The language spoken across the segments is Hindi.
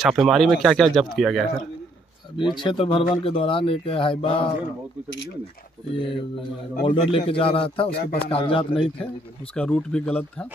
छापेमारी में क्या क्या जब्त किया गया सर? अभी क्षेत्र भ्रमण के दौरान एक हाइबा ये बोल्डर लेके जा रहा था, उसके पास कागजात नहीं थे, उसका रूट भी गलत था।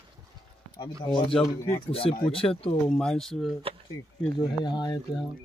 और जब उससे पूछे तो माइंस, ये जो है यहाँ आए थे यहाँ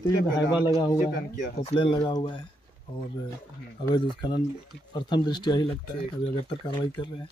तीन हाइबा लगा हुआ है पोपलेन लगा हुआ है, और अवैध उत्खनन प्रथम दृष्टि ही लगता है, अभी अगर तक कार्रवाई कर रहे हैं।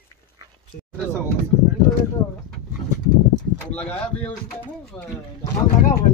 लगाया भी है उसमें ना लगा हुआ है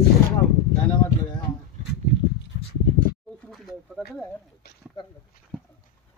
डायनामाइट लगाया है। पता चला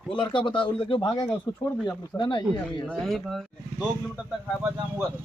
वो लड़का बता वो लड़का भागेगा उसको छोड़ दिया आप लोग ना ना ये दो किलोमीटर तक हाईवा जाम हुआ था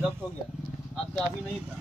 जब्त हो गया। आज चाबी नहीं था।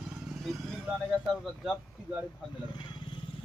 इतनी उड़ाने का सर जब्त की गाड़ी भागने लगा।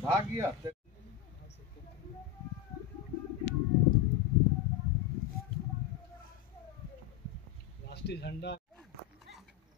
भाग गया।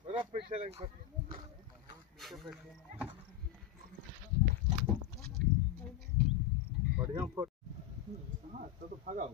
राष्ट्रीय झंडा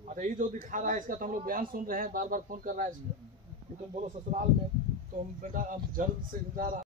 अच्छा ये जो दिखा रहा है, इसका तो हम लोग बयान सुन रहे हैं, बार बार फ़ोन कर रहा है इसमें तुम बोलो ससुराल में तो हम बेटा, अब जल्द से जल्द